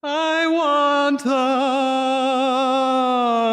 I want the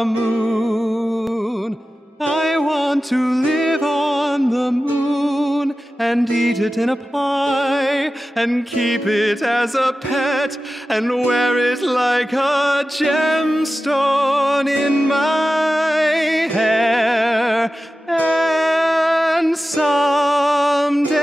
moon. I want to live on the moon and eat it in a pie and keep it as a pet and wear it like a gemstone in my hair. And someday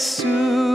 soon,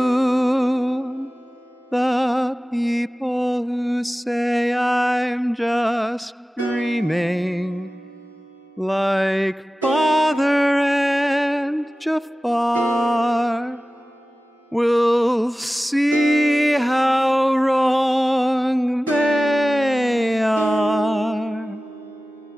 people who say I'm just dreaming, like Father and Jafar, will see how wrong they are.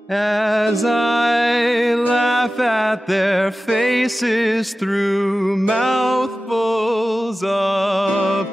As I laugh at their faces through mouthfuls of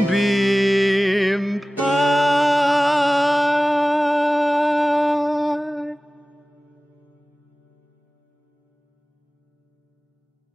moonbeam pie.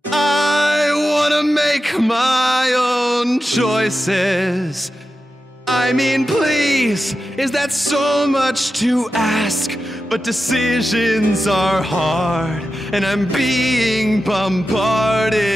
I want to make my own choices. I mean, please, is that so much to ask? But decisions are hard, and I'm being bombarded.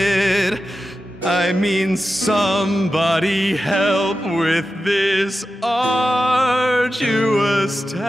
I mean, somebody help with this arduous task.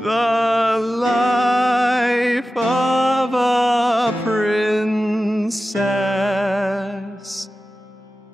The life of a princess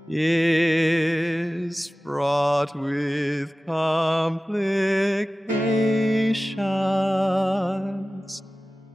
is fraught with complications.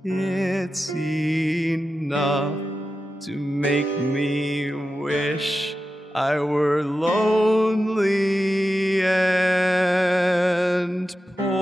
It's enough to make me wish I were lonely and poor.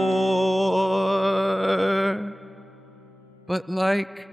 But like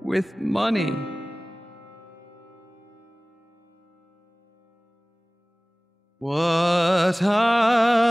with money. What I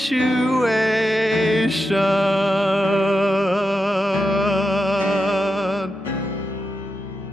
situation.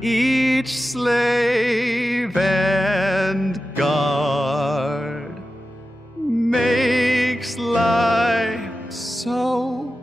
Each slave and guard makes life so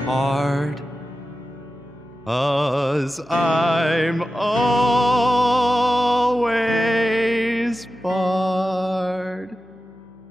hard. Cause I'm always barred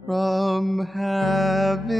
from having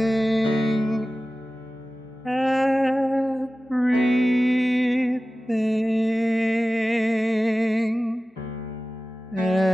everything. everything.